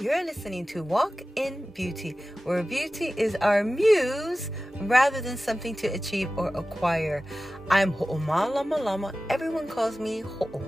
You're listening to Walk in Beauty, where beauty is our muse rather than something to achieve or acquire. I'm Ho'omala Lama. Lama. Everyone calls me Ho'o.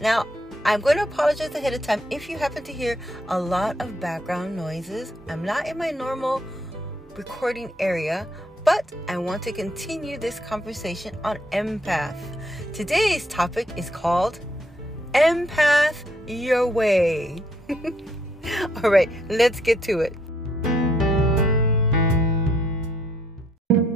Now, I'm going to apologize ahead of time if you happen to hear a lot of background noises. I'm not in my normal recording area, but I want to continue this conversation on empath. Today's topic is called Empath Your Way. All right, let's get to it.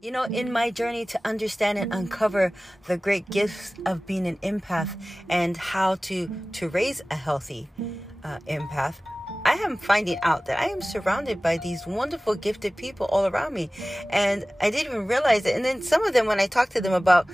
You know, in my journey to understand and uncover the great gifts of being an empath and how to to raise a healthy uh, empath, I am finding out that I am surrounded by these wonderful, gifted people all around me, and I didn't even realize it. And then some of them, when I talk to them about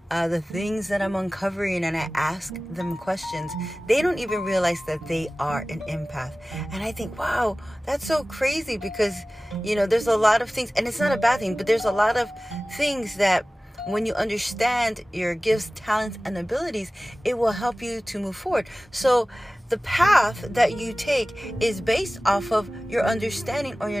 uh, the things that I'm uncovering and I ask them questions, they don't even realize that they are an empath. And I think, wow, that's so crazy because, you know, there's a lot of things, and it's not a bad thing, but there's a lot of things that when you understand your gifts, talents, and abilities, it will help you to move forward. So, the path that you take is based off of your understanding or your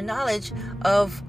knowledge of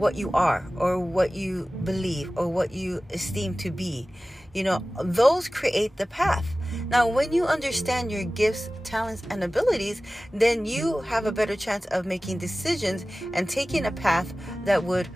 what you are or what you believe or what you esteem to be. You know, those create the path. Now, when you understand your gifts, talents, and abilities, then you have a better chance of making decisions and taking a path that would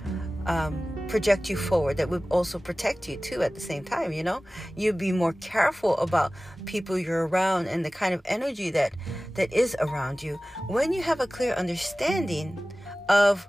um, project you forward, that would also protect you too at the same time. You know, you'd be more careful about people you're around and the kind of energy that that is around you. When you have a clear understanding of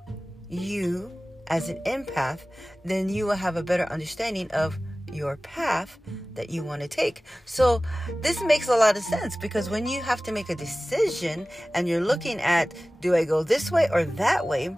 you as an empath, then you will have a better understanding of your path that you want to take. So, this makes a lot of sense because when you have to make a decision and you're looking at do I go this way or that way,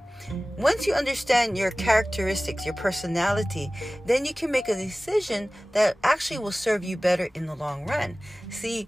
once you understand your characteristics, your personality, then you can make a decision that actually will serve you better in the long run. See,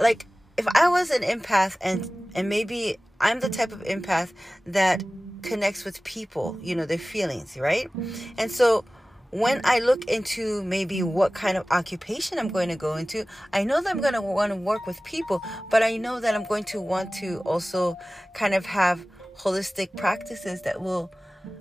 like if I was an empath and and maybe I'm the type of empath that connects with people, you know, their feelings, right? And so when I look into maybe what kind of occupation I'm going to go into, I know that I'm going to want to work with people, but I know that I'm going to want to also kind of have holistic practices that will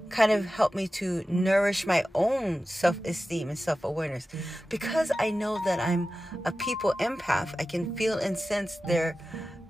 kind of help me to nourish my own self esteem and self awareness. Because I know that I'm a people empath, I can feel and sense their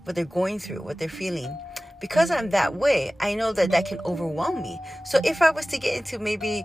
what they're going through, what they're feeling because mm-hmm. I'm that way, I know that that mm-hmm. can overwhelm me. So if I was to get into maybe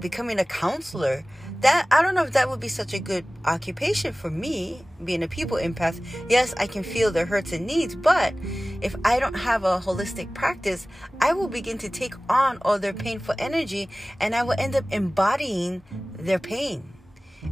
becoming a counselor, that I don't know if that would be such a good occupation for me, being a people empath. Yes, I can feel their hurts and needs, but if I don't have a holistic practice, I will begin to take on all their painful energy and I will end up embodying their pain.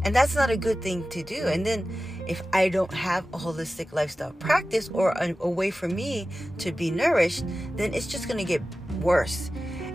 And that's not a good thing to do. And then if I don't have a holistic lifestyle practice or a, a way for me to be nourished, then it's just going to get worse.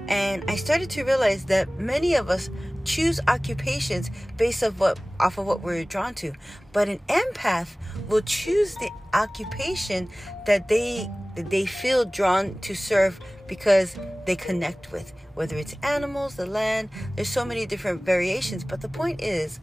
And I started to realize that many of us choose occupations based off what off of what we're drawn to. But an empath will choose the occupation that they that they feel drawn to serve because they connect with, whether it's animals, the land, there's so many different variations. But the point is,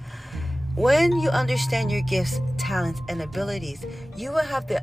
when you understand your gifts, talents, and abilities, you will have the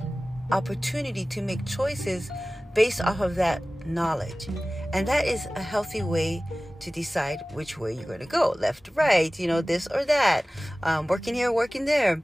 opportunity to make choices based off of that knowledge. And that is a healthy way to decide which way you're going to go left, right, you know, this or that, um, working here, working there.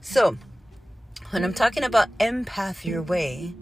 So, when I'm talking about empath your way,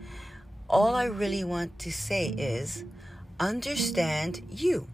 all I really want to say is understand you,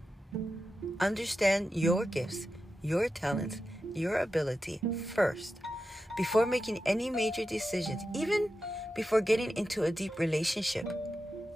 understand your gifts, your talents, your ability first before making any major decisions, even before getting into a deep relationship.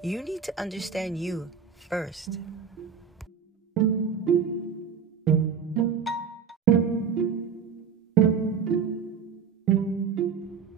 You need to understand you first.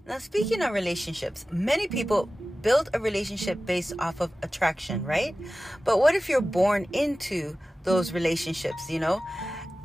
Now, speaking of relationships, many people build a relationship based off of attraction, right? But what if you're born into those relationships, you know?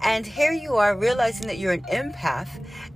And here you are realizing that you're an empath,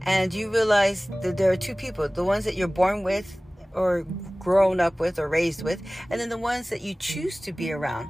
and you realize that there are two people the ones that you're born with or grown up with or raised with, and then the ones that you choose to be around.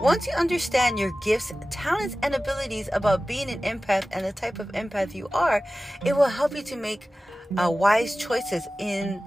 Once you understand your gifts, talents, and abilities about being an empath and the type of empath you are, it will help you to make uh, wise choices in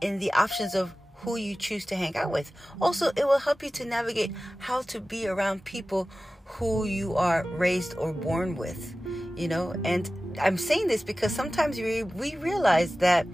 in the options of who you choose to hang out with. Also, it will help you to navigate how to be around people who you are raised or born with, you know. And I'm saying this because sometimes we we realize that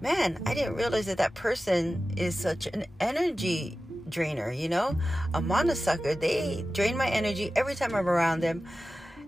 man, I didn't realize that that person is such an energy drainer, you know? A monosucker, they drain my energy every time I'm around them.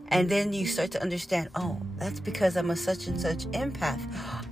And then you start to understand, oh, that's because I'm a such and such empath.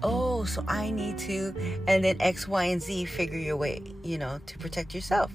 Oh, so I need to, and then X, Y, and Z figure your way, you know, to protect yourself.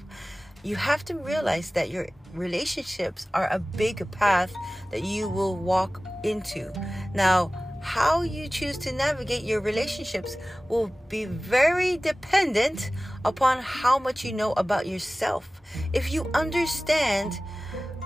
You have to realize that your relationships are a big path that you will walk into. Now, how you choose to navigate your relationships will be very dependent upon how much you know about yourself. If you understand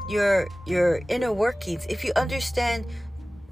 your your inner workings, if you understand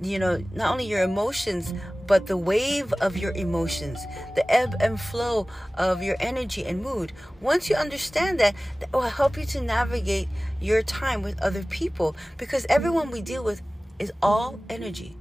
you know not only your emotions but the wave of your emotions, the ebb and flow of your energy and mood. Once you understand that, that will help you to navigate your time with other people because everyone we deal with is all energy.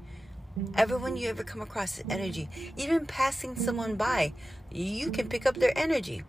Everyone you ever come across is energy. Even passing someone by, you can pick up their energy.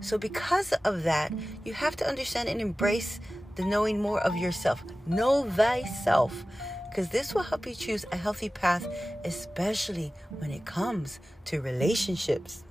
So, because of that, you have to understand and embrace the knowing more of yourself. Know thyself, because this will help you choose a healthy path, especially when it comes to relationships.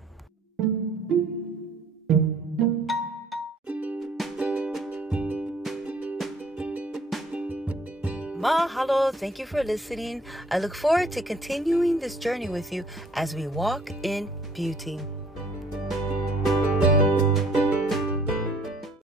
Mahalo. Thank you for listening. I look forward to continuing this journey with you as we walk in beauty.